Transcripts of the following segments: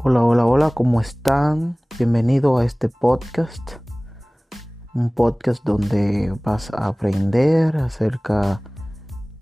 Hola, hola, hola, ¿cómo están? Bienvenido a este podcast. Un podcast donde vas a aprender acerca,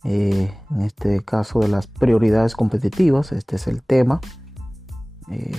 eh, en este caso, de las prioridades competitivas. Este es el tema. Eh,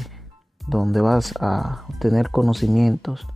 donde vas a obtener conocimientos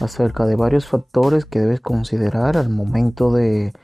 acerca de varios factores que debes considerar al momento de,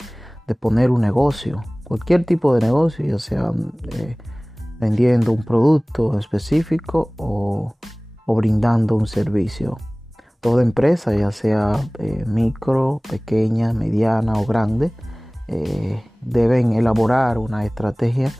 poner un negocio. Cualquier tipo de negocio, ya sea... Eh, vendiendo un producto específico o, brindando un servicio. Toda empresa, ya sea eh, micro, pequeña, mediana o grande, eh, deben elaborar una estrategia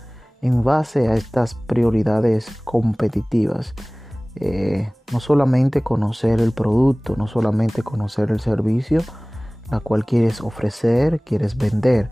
en base a estas prioridades competitivas. Eh, no solamente conocer el producto, no solamente conocer el servicio, la cual quieres ofrecer, quieres vender,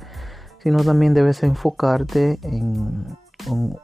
sino también debes enfocarte en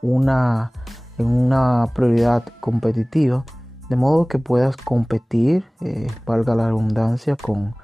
una, en una prioridad competitiva, de modo que puedas competir, eh, valga la redundancia, con,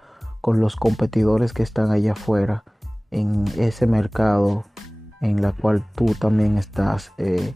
los competidores que están allá afuera en ese mercado en la cual tú también estás eh,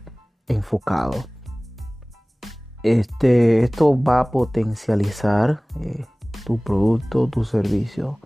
enfocado. Este, esto va a potencializar eh, tu producto, tu servicio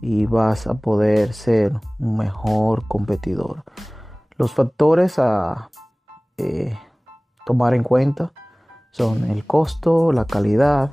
y vas a poder ser un mejor competidor. Los factores a eh, tomar en cuenta son el costo, la calidad,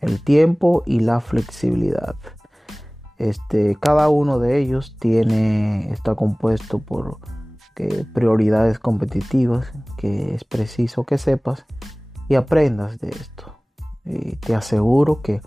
el tiempo y la flexibilidad. Este, cada uno de ellos tiene, está compuesto por prioridades competitivas que es preciso que sepas y aprendas de esto. te aseguro que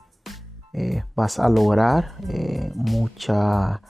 eh, vas a lograr eh, mucha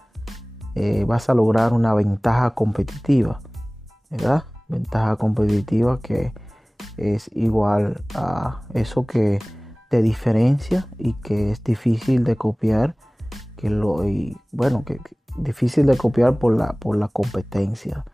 eh, vas a lograr una ventaja competitiva, ¿verdad? Ventaja competitiva que es igual a eso que te diferencia y que es difícil de copiar, que lo, y, bueno, que, difícil de copiar por la, por la competencia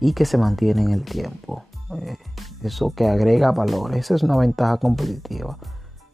y que se mantiene en el tiempo. Eh, eso que agrega valor, esa es una ventaja competitiva.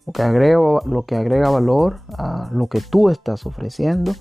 Lo que, agrega, lo que agrega valor a lo que tú estás ofreciendo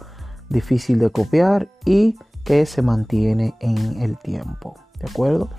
difícil de copiar y que se mantiene en el tiempo. ¿De acuerdo?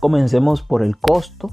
Comencemos por el costo.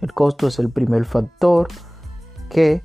El costo es el primer factor que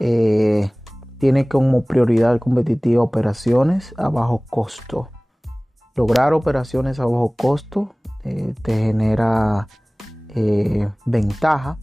eh, tiene como prioridad competitiva operaciones a bajo costo. Lograr operaciones a bajo costo eh, te genera eh, ventaja.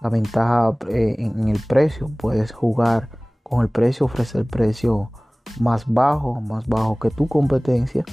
La ventaja en el precio. Puedes jugar con el precio, ofrecer precio más bajo, más bajo que tu competencia,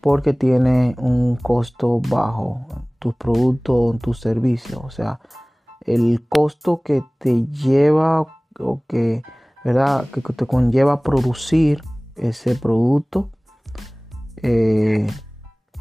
porque tiene un costo bajo tu producto, tu servicio. O sea, el costo que te lleva o que, ¿verdad? que te conlleva producir ese producto eh,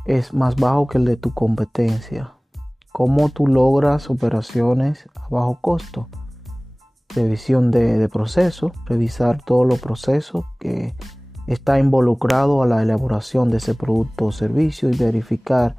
es más bajo que el de tu competencia. ¿Cómo tú logras operaciones a bajo costo? Revisión de, proceso, revisar todos los procesos que está involucrado a la elaboración de ese producto o servicio y verificar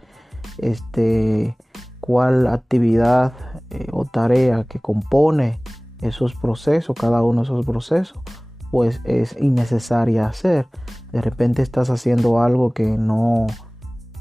este cuál actividad eh, o tarea que compone esos procesos, cada uno de esos procesos, pues es innecesaria hacer. De repente estás haciendo algo que no,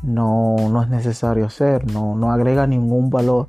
no, no es necesario hacer, no, no agrega ningún valor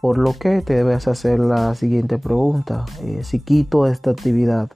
por lo que te debes hacer la siguiente pregunta. Eh, si quito esta actividad,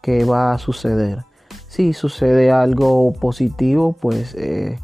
¿qué va a suceder? Si sucede algo positivo, pues eh,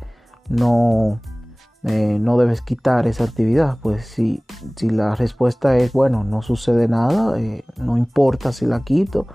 no, eh, no debes quitar esa actividad. Pues si, si la respuesta es, bueno, no sucede nada, no importa si la quito,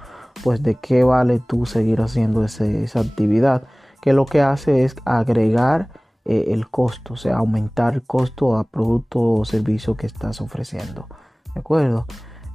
pues de qué vale tú seguir haciendo esa actividad. Que lo que hace es agregar eh, el costo, o sea, aumentar el costo a producto o servicio que estás ofreciendo. ¿De acuerdo?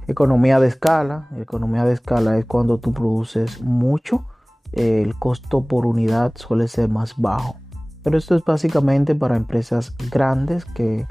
Economía de escala. Economía de escala es cuando tú produces mucho, eh, el costo por unidad suele ser más bajo. Pero esto es básicamente para empresas grandes que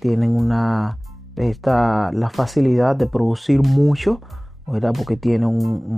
tienen una esta, la facilidad de producir mucho, ¿verdad? porque tienen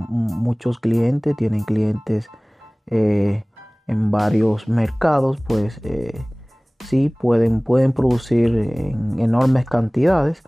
muchos clientes, tienen clientes eh, en varios mercados, pues eh, sí pueden, pueden producir en enormes cantidades,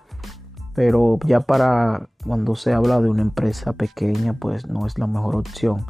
pero ya para cuando se habla de una empresa pequeña, pues no es la mejor opción.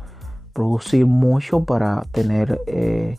Producir mucho para tener eh,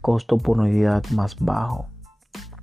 costo por unidad más bajo.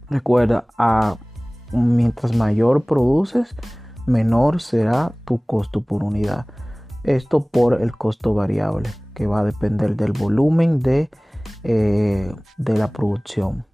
Recuerda, a mientras mayor produces, menor será tu costo por unidad. Esto por el costo variable, que va a depender del volumen de, eh, de la producción.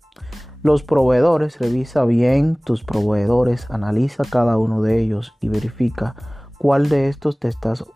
Los proveedores, revisa bien tus proveedores, analiza cada uno de ellos y verifica cuál de estos te,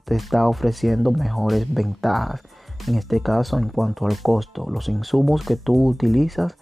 te está ofreciendo mejores ventajas. En este caso, en cuanto al costo, los insumos que tú utilizas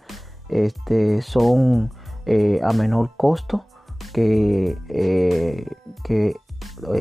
este, son eh, a menor costo que, eh, que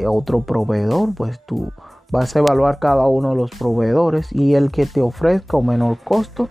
otro proveedor, pues tú vas a evaluar cada uno de los proveedores y el que te ofrezca un menor costo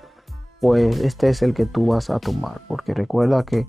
pues este es el que tú vas a tomar. Porque recuerda que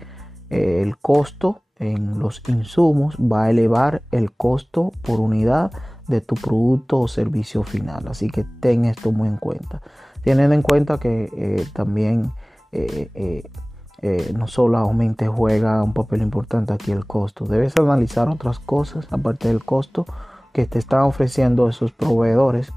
eh, el costo en los insumos va a elevar el costo por unidad de tu producto o servicio final. Así que ten esto muy en cuenta. Teniendo en cuenta que eh, también eh, no solamente juega un papel importante aquí el costo. Debes analizar otras cosas aparte del costo que te están ofreciendo esos proveedores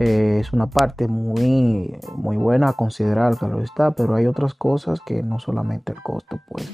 eh, es una parte muy, muy buena a considerar, claro está, pero hay otras cosas que no solamente el costo, pues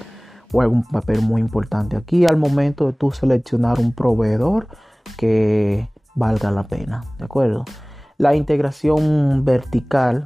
juega un papel muy importante aquí al momento de tú seleccionar un proveedor que valga la pena, ¿de acuerdo? La integración vertical,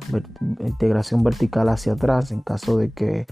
integración vertical hacia atrás en caso de que,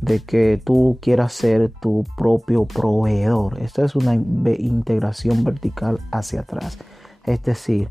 de que tú quieras ser tu propio proveedor. Esta es una integración vertical hacia atrás. Es decir,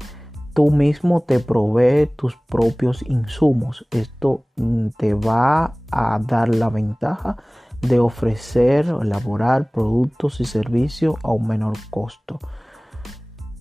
tú mismo te provee tus propios insumos. Esto mm, te va a dar la ventaja de ofrecer, elaborar productos y servicios a un menor costo.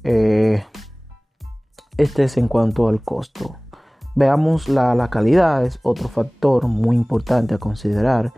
Eh, este es en cuanto al costo. Veamos la, la calidad, es otro factor muy importante a considerar.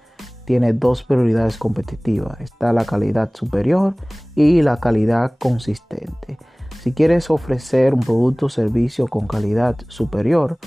Tiene dos prioridades competitivas. Está la calidad superior y la calidad consistente. Si quieres ofrecer un producto o servicio con calidad superior,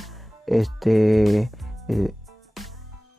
este, eh,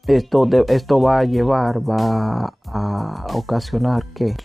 esto, esto va a llevar, va a ocasionar que,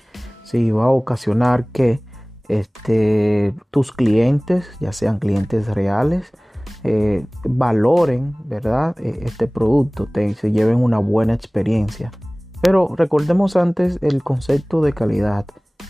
sí, va a ocasionar que este, tus clientes, ya sean clientes reales, eh, valoren, ¿verdad? E, este producto, te, se lleven una buena experiencia. Pero recordemos antes el concepto de calidad.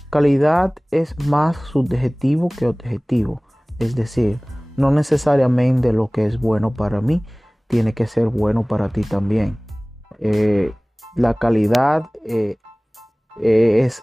Calidad es más subjetivo que objetivo, es decir, no necesariamente lo que es bueno para mí tiene que ser bueno para ti también. Eh, la calidad eh, es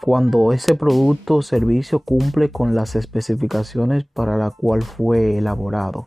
cuando ese producto o servicio cumple con las especificaciones para la cual fue elaborado.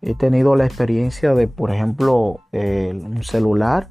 He tenido la experiencia de, por ejemplo, un celular.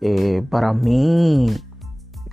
Eh, para mí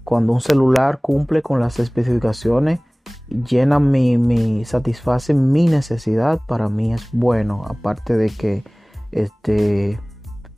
cuando un celular cumple con las especificaciones, llena mi, satisface mi necesidad, para mí es bueno. Aparte de que este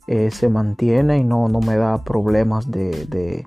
eh, se mantiene y no, no me da problemas de,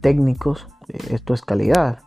técnicos. Esto es calidad.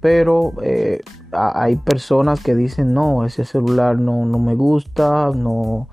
Pero eh, hay personas que dicen no, ese celular no, me gusta, no,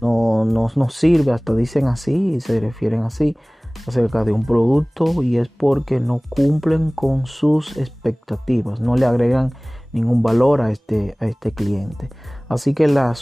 no, no, no sirve, hasta dicen así y se refieren así acerca de un producto y es porque no cumplen con sus expectativas, no le agregan ningún valor a este, a este cliente. Así que la,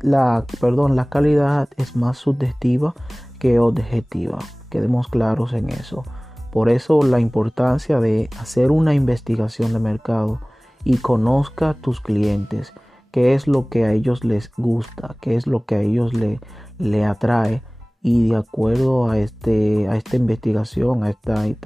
la, perdón, la calidad es más subjetiva que objetiva. Quedemos claros en eso. Por eso la importancia de hacer una investigación de mercado y conozca tus clientes, qué es lo que a ellos les gusta, qué es lo que a ellos le, le atrae y de acuerdo a, este, a esta investigación, a,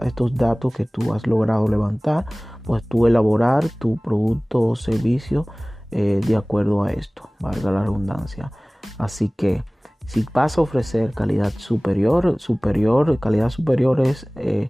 estos datos que tú has logrado levantar, pues tú elaborar tu producto o servicio eh, de acuerdo a esto, valga la redundancia. Así que si vas a ofrecer calidad superior, superior, calidad superior es eh,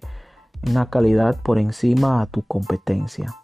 una calidad por encima a tu competencia.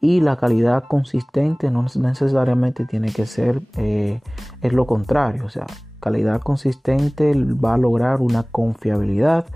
Y la calidad consistente no necesariamente tiene que ser, eh, es lo contrario, o sea, calidad consistente va a lograr una confiabilidad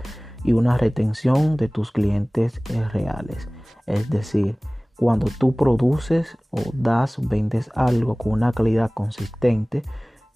y una retención de tus clientes reales. Es decir, cuando tú produces o das, vendes algo con una calidad consistente,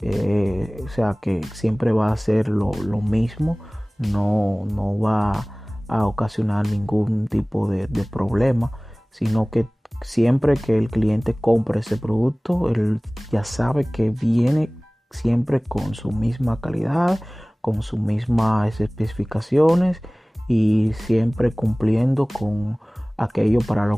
eh, o sea que siempre va a ser lo, mismo, no, no, va a ocasionar ningún tipo de, de problema, sino que siempre que el cliente compre ese producto, él ya sabe que viene siempre con su misma calidad, con sus mismas especificaciones y siempre cumpliendo con aquello para lo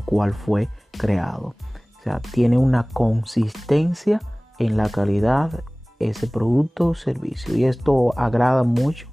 cual fue creado. O sea, tiene una consistencia en la calidad ese producto o servicio. Y esto agrada mucho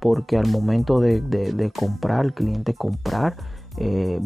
porque al momento de, comprar, el cliente comprar, eh,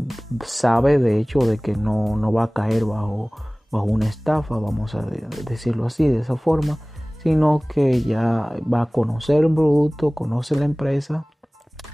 sabe de hecho de que no, no va a caer bajo, bajo una estafa, vamos a decirlo así, de esa forma, sino que ya va a conocer el producto, conoce la empresa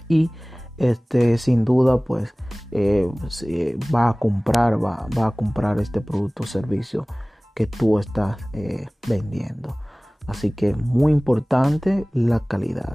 y este, sin duda pues eh, va a comprar, va, va, a comprar este producto o servicio que tú estás eh, vendiendo. Así que muy importante la calidad.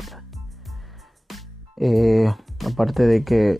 Eh, aparte de que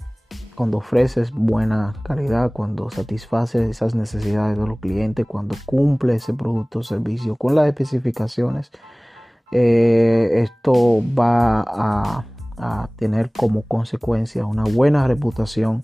cuando ofreces buena calidad, cuando satisfaces esas necesidades de los clientes, cuando cumple ese producto o servicio con las especificaciones, esto va a a tener como consecuencia una buena reputación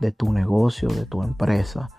de tu negocio, de tu empresa.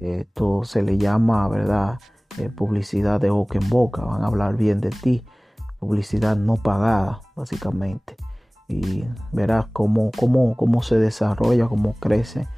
Esto se le llama, ¿verdad? Eh, publicidad de boca en boca. Van a hablar bien de ti. Publicidad no pagada, básicamente. Y verás cómo, cómo, cómo se desarrolla, cómo crece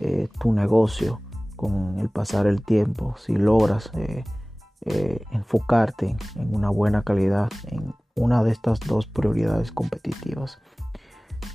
eh, tu negocio con el pasar el tiempo. Si logras eh, enfocarte en una buena calidad, en una de estas dos prioridades competitivas.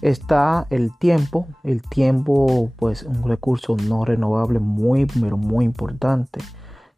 Está el tiempo, el tiempo pues un recurso no renovable muy pero muy importante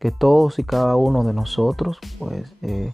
que todos y cada uno de nosotros pues eh,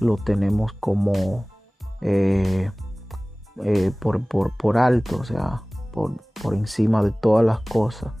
lo tenemos como eh, eh, por, por, alto, o sea, por, por, encima de todas las cosas.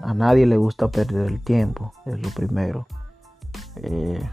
a nadie le gusta perder el tiempo, es lo primero.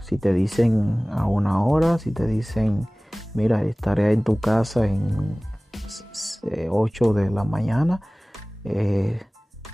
Si te dicen a una hora, si te dicen, mira, estaré en tu casa en 8 de la mañana,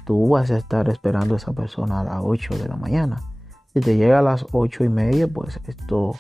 tú vas a estar esperando a esa persona a las 8 de la mañana. Si te llega a las 8 y media, pues esto,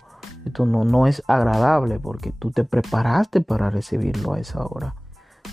esto no, no es agradable porque tú te preparaste para recibirlo a esa hora.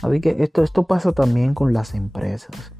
Así que esto, esto pasa también con las empresas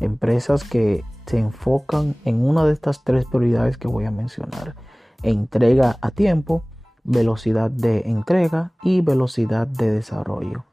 empresas que se enfocan en una de estas tres prioridades que voy a mencionar. Entrega a tiempo, velocidad de entrega y velocidad de desarrollo.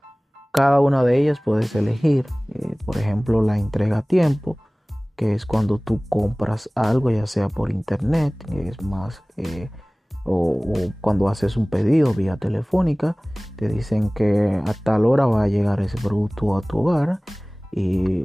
Cada una de ellas puedes elegir, eh, por ejemplo, la entrega a tiempo, que es cuando tú compras algo, ya sea por internet, es más, eh, o, o, cuando haces un pedido vía telefónica, te dicen que a tal hora va a llegar ese producto a tu hogar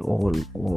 o,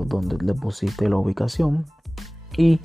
donde le pusiste la ubicación. Y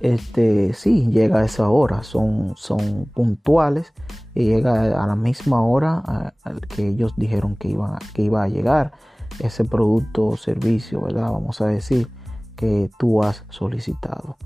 este sí, llega a esa hora, son, son puntuales y llega a la misma hora que ellos dijeron que, iban, que iba a llegar ese producto o servicio, ¿verdad? Vamos a decir que tú has solicitado.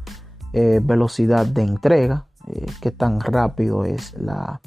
Eh, velocidad de entrega, eh, qué tan rápido es la,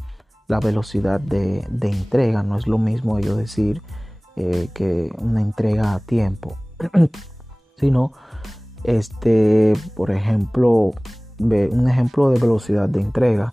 velocidad de, de, entrega, no es lo mismo yo decir eh, que una entrega a tiempo, sino, este, por ejemplo, un ejemplo de velocidad de entrega.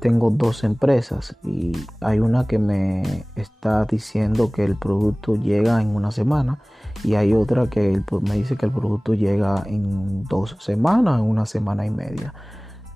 Tengo dos empresas y hay una que me está diciendo que el producto llega en una semana y hay otra que me dice que el producto llega en dos semanas, en una semana y media.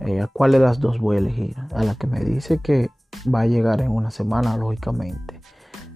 Eh, ¿A cuál de las dos voy a elegir? A la que me dice que va a llegar en una semana, lógicamente.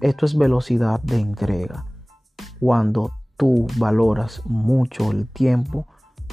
Esto es velocidad de entrega. Cuando tú valoras mucho el tiempo,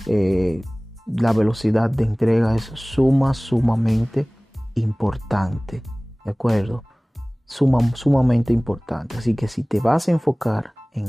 eh, la velocidad de entrega es suma, sumamente importante. ¿De acuerdo? Suma, sumamente importante. Así que si te vas a enfocar en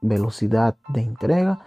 velocidad de entrega,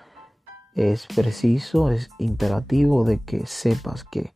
es preciso, es imperativo de que sepas que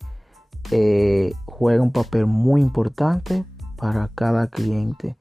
eh, juega un papel muy importante para cada cliente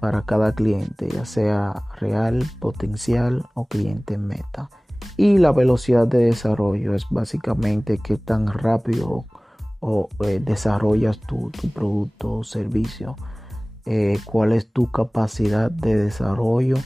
para cada cliente, ya sea real, potencial o cliente meta. Y la velocidad de desarrollo es básicamente qué tan rápido o, eh, desarrollas tu, producto o servicio, eh, cuál es tu capacidad de desarrollo,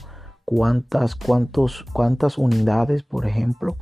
cuántas, cuántos, cuántas unidades, por ejemplo,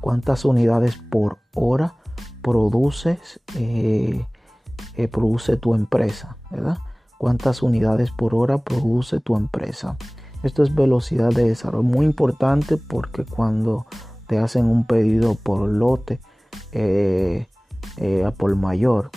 cuántas unidades por hora produces, eh, produce tu empresa, ¿verdad? Cuántas unidades por hora produce tu empresa. Esto es velocidad de desarrollo muy importante porque cuando te hacen un pedido por lote eh, eh, por mayor,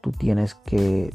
tú tienes que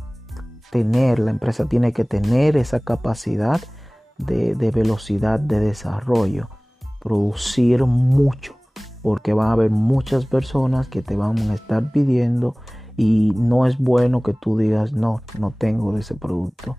tener, la empresa tiene que tener esa capacidad de, de velocidad de desarrollo, producir mucho, porque van a haber muchas personas que te van a estar pidiendo y no es bueno que tú digas, no, no tengo ese producto.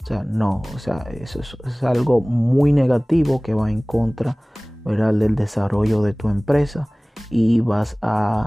O sea, no, o sea, eso es, algo muy negativo que va en contra del desarrollo de tu empresa y vas a,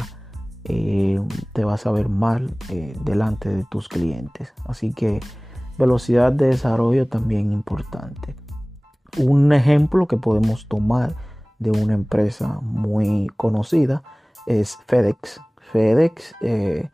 eh, te vas a ver mal eh, delante de tus clientes. Así que velocidad de desarrollo también importante. Un ejemplo que podemos tomar de una empresa muy conocida es FedEx. FedEx eh,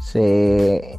se,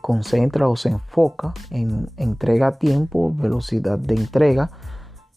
concentra o se enfoca en entrega a tiempo, velocidad de entrega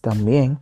también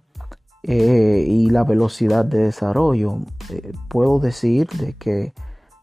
eh, y la velocidad de desarrollo. Eh, puedo decir de que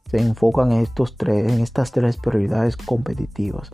se enfocan en, estos tres, en estas tres prioridades competitivas.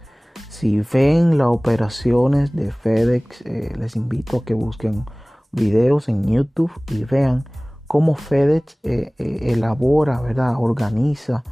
Si ven las operaciones de FedEx, les invito a que busquen videos en YouTube y vean cómo FedEx eh, eh, elabora, ¿verdad? organiza,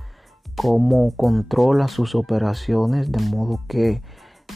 cómo controla sus operaciones de modo que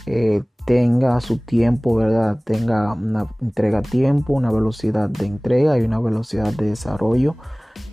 eh, tenga su tiempo, ¿verdad? tenga una entrega a tiempo, una velocidad de entrega y una velocidad de desarrollo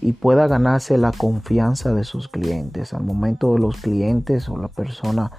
y pueda ganarse la confianza de sus clientes. Al momento de los clientes o la persona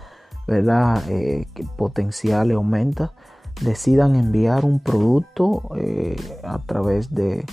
¿verdad? que potencial aumenta, decidan enviar un producto eh, a través de,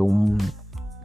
un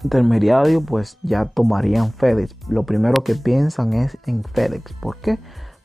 intermediario, pues ya tomarían FedEx. Lo primero que piensan es en FedEx. ¿Por qué?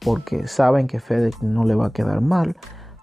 Porque saben que FedEx no le va a quedar mal.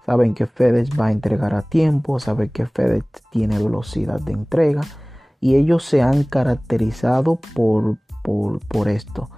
Saben que FedEx va a entregar a tiempo. Saben que FedEx tiene velocidad de entrega. Y ellos se han caracterizado por, por, por esto.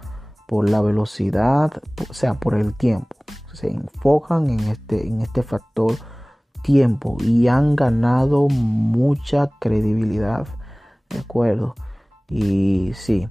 Por la velocidad, o sea, por el tiempo se enfocan en este, en este factor tiempo y han ganado mucha credibilidad. ¿De acuerdo? Y sí,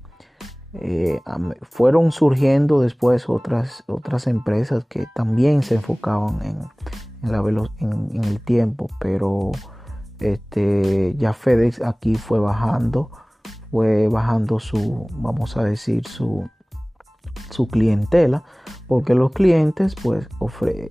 eh, fueron surgiendo después otras, otras empresas que también se enfocaban en, la en, el tiempo, pero este, ya FedEx aquí fue bajando, fue bajando su, vamos a decir, su, su clientela porque los clientes pues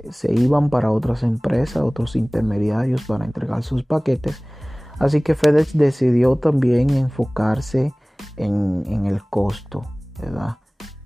se iban para otras empresas, otros intermediarios para entregar sus paquetes. Así que FedEx decidió también enfocarse en, el costo, ¿verdad?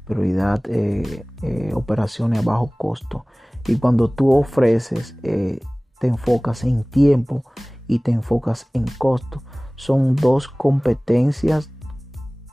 Prioridad, eh, eh, operaciones a bajo costo. Y cuando tú ofreces, eh, te enfocas en tiempo y te enfocas en costo. Son dos competencias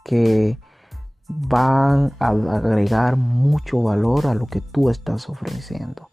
que van a agregar mucho valor a lo que tú estás ofreciendo.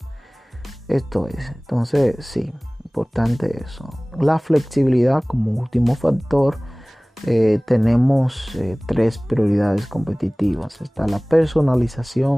Esto es, entonces sí, importante eso. La flexibilidad como último factor. Eh, tenemos eh, tres prioridades competitivas. Está la personalización,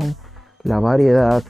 la variedad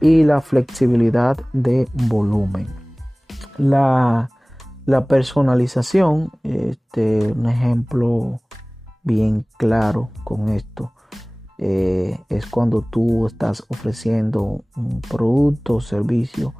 y la flexibilidad de volumen. La, la personalización, este, un ejemplo bien claro con esto. Eh, es cuando tú estás ofreciendo un producto o servicio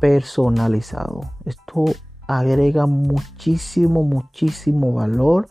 personalizado. Esto agrega muchísimo, muchísimo valor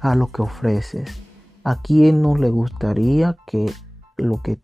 a lo que ofreces. ¿A quién no le gustaría que lo que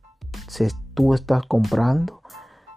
tú estás comprando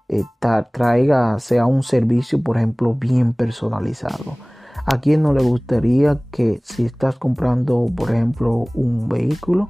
eh, traiga, sea un servicio, por ejemplo, bien personalizado? ¿A quién no le gustaría que si estás comprando, por ejemplo, un vehículo,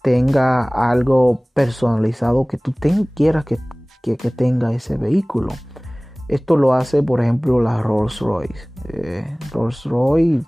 tenga algo personalizado que tú quieras que, tenga ese vehículo? Esto lo hace, por ejemplo, la Rolls Royce. Eh, Rolls Royce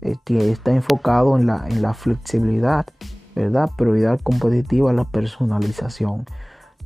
este, está enfocado en la, flexibilidad, ¿verdad? Prioridad competitiva, la personalización.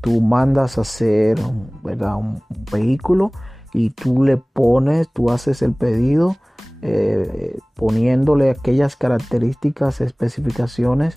Tú mandas a hacer, ¿verdad? un vehículo y tú le pones, tú haces el pedido eh, poniéndole aquellas características, especificaciones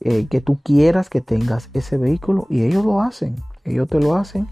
eh, que tú quieras que tengas ese vehículo y ellos lo hacen, ellos te lo hacen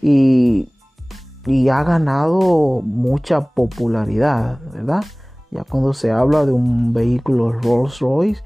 y, ha ganado mucha popularidad, ¿verdad? Ya cuando se habla de un vehículo Rolls Royce,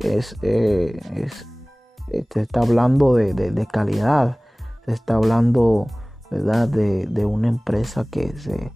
es, eh, se está hablando de, de calidad, se está hablando de, una empresa que se,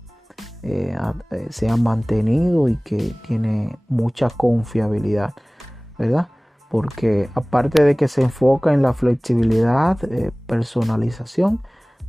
eh, ha, eh, se, ha, mantenido y que tiene mucha confiabilidad, ¿verdad? Porque aparte de que se enfoca en la flexibilidad, eh, personalización,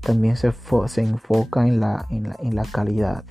también se, se enfoca en la, en la, en la calidad,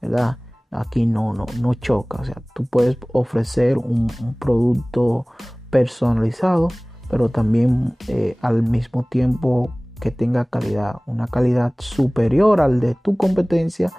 ¿verdad? Aquí no, no, no choca. O sea, tú puedes ofrecer un, producto personalizado, pero también eh, al mismo tiempo que tenga calidad, una calidad superior al de tu competencia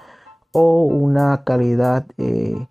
o una calidad eh,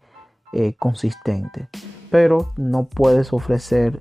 eh, consistente. Pero no puedes ofrecer,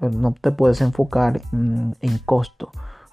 no te puedes enfocar en costo,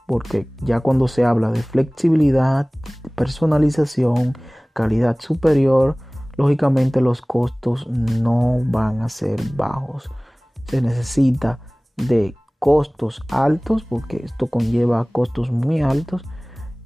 porque ya cuando se habla de flexibilidad, personalización, calidad superior, lógicamente los costos no van a ser bajos. Se necesita de costos altos porque esto conlleva costos muy altos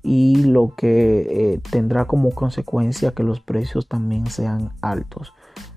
y lo que eh, tendrá como consecuencia que los precios también sean altos.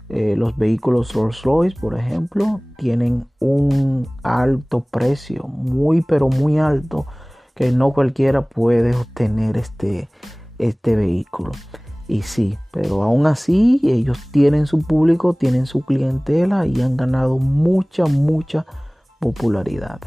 Eh, los vehículos Rolls Royce, por ejemplo, tienen un alto precio, muy pero muy alto, que no cualquiera puede obtener este, este vehículo. Y sí, pero aún así ellos tienen su público, tienen su clientela y han ganado mucha, mucha popularidad.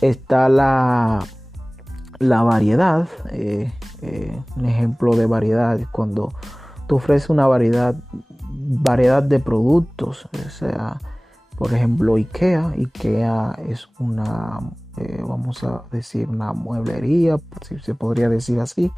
Está la, la variedad, eh, eh, un ejemplo de variedad es cuando tú ofreces una variedad, variedad de productos, o sea, por ejemplo, IKEA. IKEA es una, eh, vamos a decir, una mueblería, si se podría decir así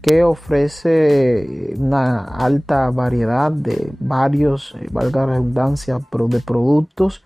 que ofrece una alta variedad de varios, eh, valga redundancia, de productos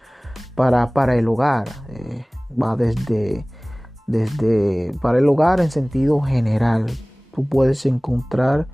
para, para el hogar. Eh, va desde, desde para el hogar en sentido general. Tú puedes encontrar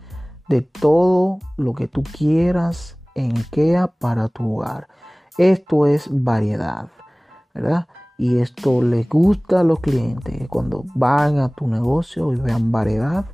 de todo lo que tú quieras en IKEA para tu hogar. Esto es variedad, ¿verdad? Y esto les gusta a los clientes cuando van a tu negocio y vean variedad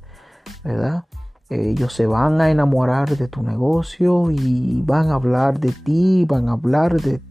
¿verdad? Ellos se van a enamorar de tu negocio y van a hablar de ti, van a hablar de,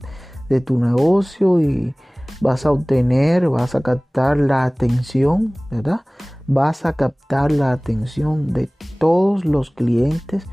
de tu negocio y vas a obtener, vas a captar la atención, ¿verdad? Vas a captar la atención de todos los clientes,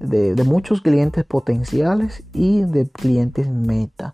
de, de, muchos clientes potenciales y de clientes meta.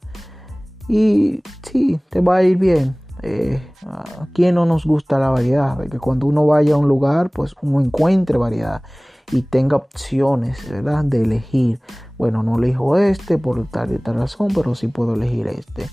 Y sí, te va a ir bien. Eh, ¿A quién no nos gusta la variedad? Que cuando uno vaya a un lugar, pues uno encuentre variedad y tenga opciones, ¿verdad? De elegir. Bueno, no elijo este por tal y tal razón, pero sí puedo elegir este.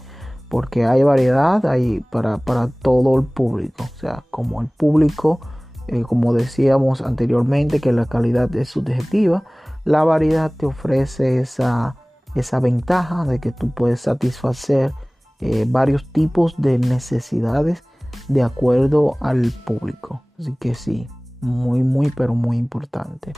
Porque hay variedad hay para, para todo el público. O sea, como el público, eh, como decíamos anteriormente, que la calidad es subjetiva, la variedad te ofrece esa, esa ventaja de que tú puedes satisfacer eh, varios tipos de necesidades de acuerdo al público. Así que sí, muy, muy, pero muy importante.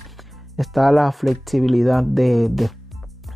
Está la flexibilidad de,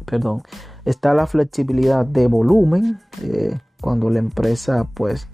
perdón, está la flexibilidad de volumen, eh, cuando la empresa pues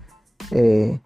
eh,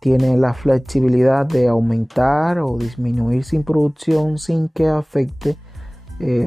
tiene la flexibilidad de aumentar o disminuir sin producción sin que afecte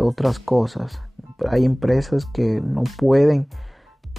otras cosas. Hay empresas que no pueden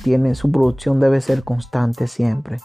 tienen, su producción debe ser constante siempre.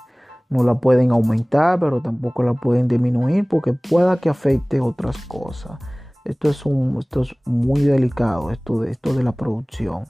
No la pueden aumentar, pero tampoco la pueden disminuir porque pueda que afecte otras cosas. Esto es, un, esto es muy delicado, esto de, esto de la producción.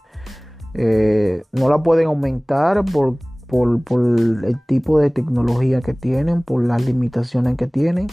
Eh, no la pueden aumentar por, por, el tipo de tecnología que tienen, por las limitaciones que tienen,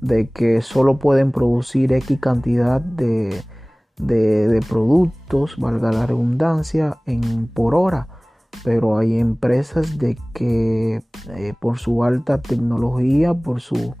de que solo pueden producir X cantidad de, de, productos, valga la redundancia, en, por hora pero hay empresas de que eh, por su alta tecnología, por su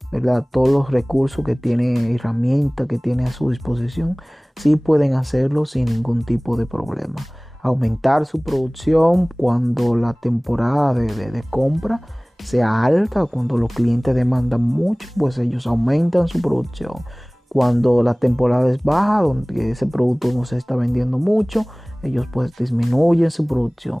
¿verdad? todos los recursos que tiene, herramientas que tiene a su disposición, sí pueden hacerlo sin ningún tipo de problema. Aumentar su producción cuando la temporada de, de compra sea alta, cuando los clientes demandan mucho, pues ellos aumentan su producción. Cuando la temporada es baja, donde ese producto no se está vendiendo mucho, ellos pues disminuyen su producción.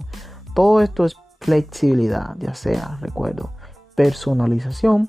Todo esto es flexibilidad, ya sea, recuerdo, personalización,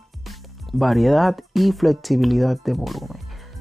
variedad y flexibilidad de volumen.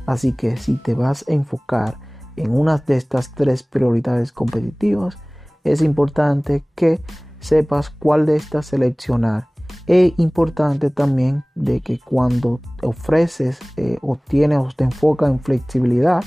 Así que si te vas a enfocar en una de estas tres prioridades competitivas, es importante que sepas cuál de estas seleccionar. Es importante también de que cuando ofreces eh, o tienes o te enfocas en flexibilidad,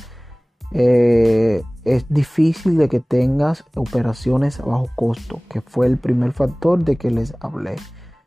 eh, es difícil de que tengas operaciones a bajo costo, que fue el primer factor de que les hablé.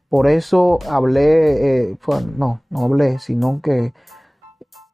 por eso hablé, eh, no, no hablé, sino que,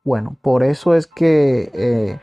bueno, por eso es que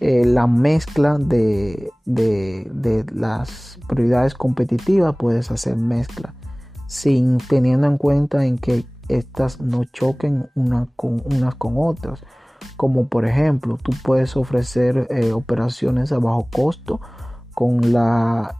eh, la mezcla de, de, las prioridades competitivas puedes hacer mezcla sin teniendo en cuenta en que estas no choquen unas con otras. Como por ejemplo, tú puedes ofrecer operaciones a bajo costo con la,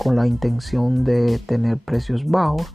con la intención de tener precios bajos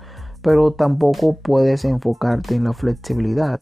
pero tampoco puedes enfocarte en la flexibilidad.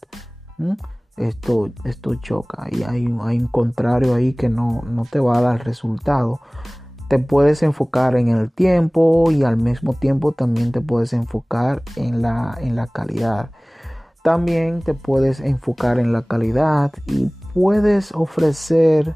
Esto, esto choca y hay, hay, un contrario ahí que no, no te va a dar resultado. Te puedes enfocar en el tiempo y al mismo tiempo también te puedes enfocar en la, en la calidad. También te puedes enfocar en la calidad y puedes ofrecer,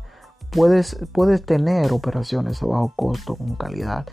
puedes, puedes tener operaciones a bajo costo con calidad.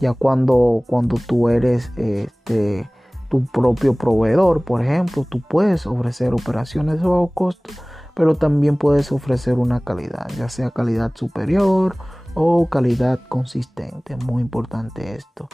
Ya cuando, cuando tú eres este, tu propio proveedor, por ejemplo, tú puedes ofrecer operaciones a bajo costo, pero también puedes ofrecer una calidad, ya sea calidad superior o calidad consistente. Muy importante esto.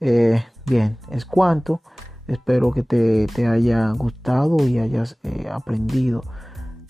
Eh, bien, es cuanto. Espero que te, haya gustado y hayas eh, aprendido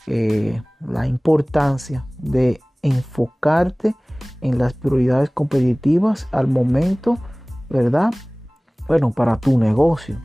eh, la importancia de enfocarte en las prioridades competitivas al momento, ¿verdad? bueno, para tu negocio.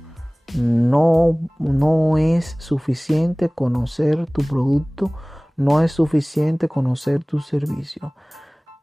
No, no es suficiente conocer tu producto, no es suficiente conocer tu servicio.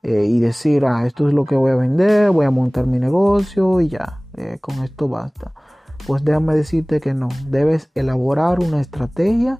Eh, y decir, ah, esto es lo que voy a vender, voy a montar mi negocio y ya, eh, con esto basta. Pues déjame decirte que no, debes elaborar una estrategia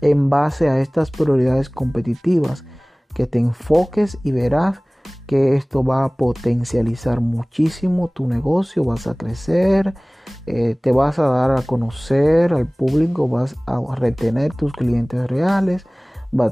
en base a estas prioridades competitivas, que te enfoques y verás que esto va a potencializar muchísimo tu negocio, vas a crecer, eh, te vas a dar a conocer al público, vas a retener tus clientes reales,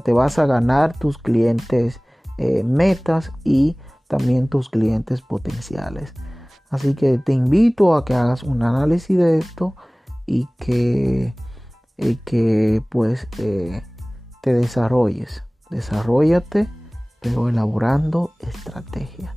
te vas a ganar tus clientes eh, metas y también tus clientes potenciales. Así que te invito a que hagas un análisis de esto y que, que pues eh, te desarrolles. Desarrollate pero elaborando estrategia.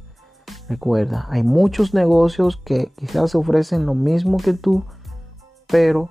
Recuerda, hay muchos negocios que quizás ofrecen lo mismo que tú, pero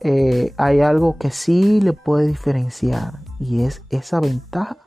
eh, hay algo que sí le puede diferenciar y es esa ventaja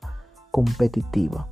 competitiva.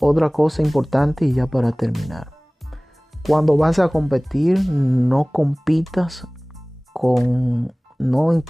Otra cosa importante y ya para terminar. Cuando vas a competir, no compitas con, no,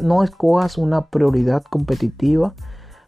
no escojas una prioridad competitiva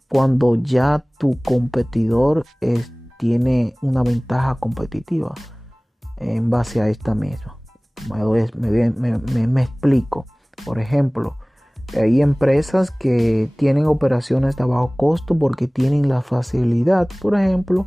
cuando ya tu competidor tiene una ventaja competitiva en base a esta misma. Me, explico. Por ejemplo, hay empresas que tienen operaciones de bajo costo porque tienen la facilidad, por ejemplo,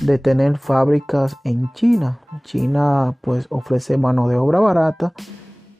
de tener fábricas en China. China pues ofrece mano de obra barata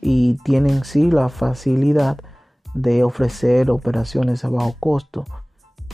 y tienen sí la facilidad de ofrecer operaciones a bajo costo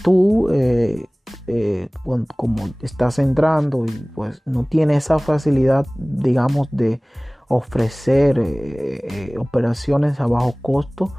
tú eh, eh, como estás entrando y pues no tienes esa facilidad digamos de ofrecer eh, operaciones a bajo costo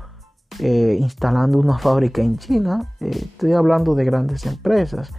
instalando una fábrica en China estoy hablando de grandes empresas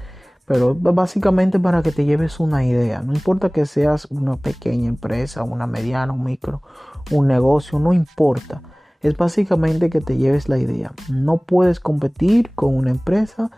pero básicamente para que te lleves una idea no importa que seas una pequeña empresa una mediana un micro un negocio no importa es básicamente que te lleves la idea. No puedes competir con una empresa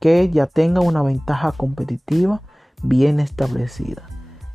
que ya tenga una ventaja competitiva bien establecida.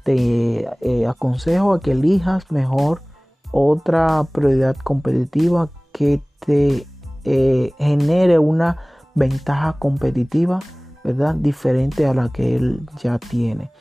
Te eh, aconsejo a que elijas mejor otra prioridad competitiva que te eh, genere una ventaja competitiva, ¿verdad? Diferente a la que él ya tiene.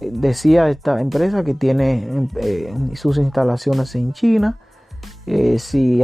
Decía esta empresa que tiene eh, sus instalaciones en China, eh, si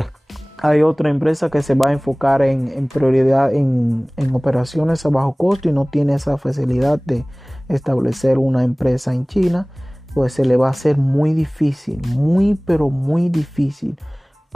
hay otra empresa que se va a enfocar en, prioridad en, operaciones a bajo costo y no tiene esa facilidad de establecer una empresa en China, pues se le va a hacer muy difícil, muy pero muy difícil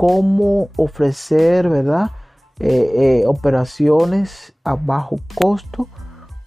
cómo ofrecer, ¿verdad? Eh, eh, operaciones a bajo costo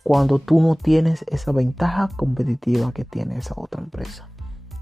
cuando tú no tienes esa ventaja competitiva que tiene esa otra empresa.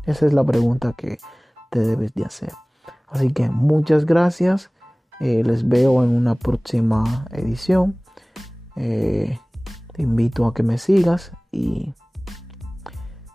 Esa es la pregunta que te debes de hacer. Así que muchas gracias. Eh, les veo en una próxima edición. Te invito a que me sigas y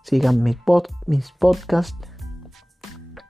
sigan mis, pod, mis podcasts.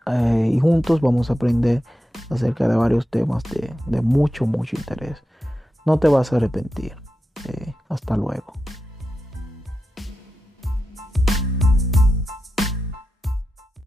Eh, y juntos vamos a aprender acerca de varios temas de, mucho, mucho interés. No te vas a arrepentir. hasta luego.